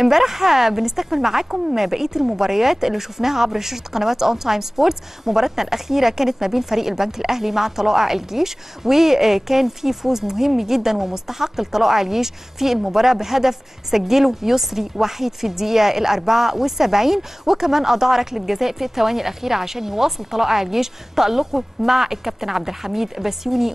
امبارح بنستكمل معاكم بقية المباريات اللي شفناها عبر شاشة قنوات اون تايم سبورتس مباراتنا الأخيرة كانت ما بين فريق البنك الأهلي مع طلائع الجيش وكان في فوز مهم جدا ومستحق لطلائع الجيش في المباراة بهدف سجله يسري وحيد في الدقيقة الأربعة والسبعين. وكمان أضاع ركلة جزاء في الثواني الأخيرة عشان يواصل طلائع الجيش تألقه مع الكابتن عبد الحميد بسيوني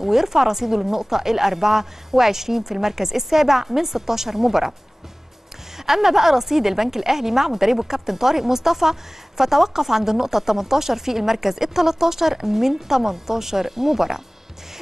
ويرفع رصيده للنقطة الأربعة وعشرين في المركز السابع من 16 مباراة. أما بقى رصيد البنك الأهلي مع مدربه الكابتن طارق مصطفى فتوقف عند النقطة 18 في المركز ال 13 من 18 مباراة.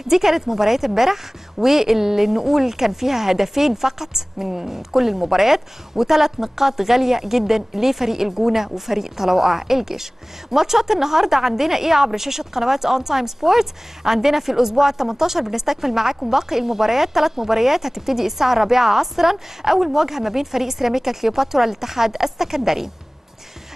دي كانت مباريات امبارح واللي نقول كان فيها هدفين فقط من كل المباريات وثلاث نقاط غالية جدا لفريق الجونة وفريق طلائع الجيش. ماتشات النهارده عندنا إيه عبر شاشة قنوات اون تايم سبورتس عندنا في الأسبوع ال 18 بنستكمل معاكم باقي المباريات ثلاث مباريات هتبتدي الساعة الرابعة عصرا أول مواجهة ما بين فريق سيراميكا كليوباترا الاتحاد السكندري.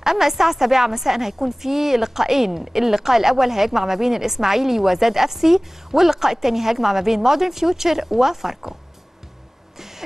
أما الساعة 7 مساء هيكون في لقاءين اللقاء الأول هيجمع ما بين الإسماعيلي وزاد FC واللقاء الثاني هيجمع ما بين مودرن فيوتشر وفاركو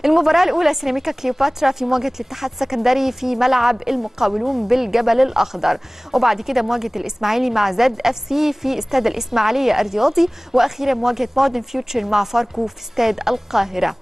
المباراة الأولى سيراميكا كليوباترا في مواجهة الاتحاد السكندري في ملعب المقاولون بالجبل الأخضر. وبعد كده مواجهة الإسماعيلي مع زد اف سي في استاد الإسماعيلية الرياضي وأخيرا مواجهة مودرن فيوتشر مع فاركو في استاد القاهرة.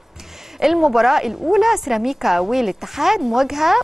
المباراة الأولى سيراميكا والاتحاد مواجهة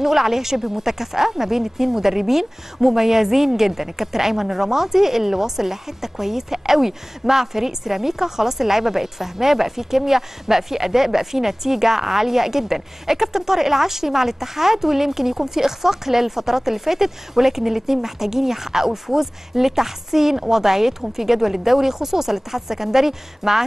نقول عليها شبه متكافئة ما بين اثنين مدربين مميزين جدا. الكابتن أيمن الرمادي اللي واصل لحتة كويسة قوي مع فريق سيراميكا. خلاص اللعيبة بقت فاهماه بقى في كيمياء بقى في أداء بقى في نتيجة عالية جدا. الكابتن طارق العشري مع الاتحاد واللي يمكن يكون في إخفاق خلال الفترات اللي فاتت ولكن الاثنين محتاجين يحققوا الفوز لتحسين وضعيتهم في جدول الدوري خصوصا الاتحاد السكندري معاه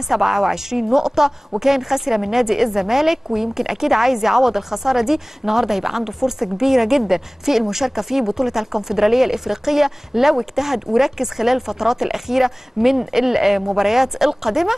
27 نقطة وكان خسر من نادي الزمالك ويمكن أكيد عايز يعوض الخسارة دي. النهارده هيبقى عنده فرصة كبيرة جدا في المشاركة في بطولة الكونفدرالية الإفريقية لو اجتهد وركز خلال الفترات الأخيرة من المباريات القادمة.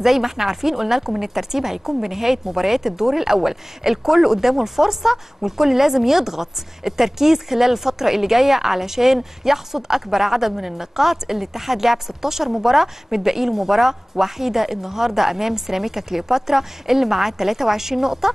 زي ما إحنا عارفين قلنا لكم إن الترتيب هيكون بنهاية مباريات الدور الأول. الكل قدامه الفرصة والكل لازم يضغط التركيز خلال الفترة اللي جاية علشان يحصد أكبر عدد من النقاط. الاتحاد لعب 16 مباراة متبقي له مباراة وحيدة النهارده أمام سيراميكا كليوباترا اللي معاه 23 نقطة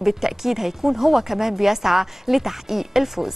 وبالتاكيد هيكون هو كمان بيسعى لتحقيق الفوز.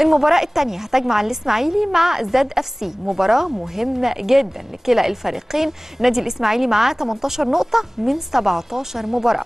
المباراة الثانية هتجمع الإسماعيلي مع زد أف سي. مباراة مهمة جدا لكلا الفريقين. نادي الإسماعيلي معاه 18 نقطة من 17 مباراة.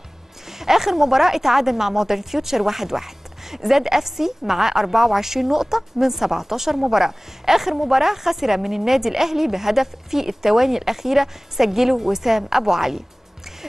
آخر مباراة اتعادل مع مودرن فيوتشر 1 1 زد أف سي معاه 24 نقطة من 17 مباراة. آخر مباراة خسر من النادي الأهلي بهدف في الثواني الأخيرة سجله وسام أبو علي.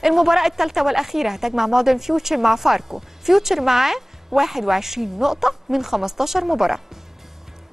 المباراة الثالثة والأخيرة هتجمع مودرن فيوتشر مع فاركو. فيوتشر معاه 21 نقطة من 15 مباراة.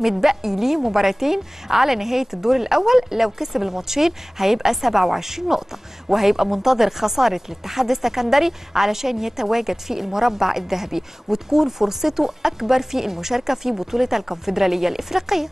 متبقي ليه مباراتين على نهاية الدور الأول. لو كسب الماتشين هيبقى 27 نقطة وهيبقى منتظر خسارة الاتحاد السكندري علشان يتواجد في المربع الذهبي وتكون فرصته أكبر في المشاركة في بطولة الكونفدرالية الإفريقية.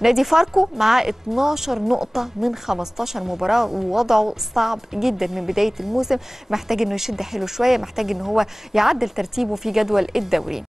نادي فاركو معاه 12 نقطة من 15 مباراة ووضعه صعب جدا من بداية الموسم. محتاج إنه يشد حيله شوية محتاج إن هو يعدل ترتيبه في جدول الدوري.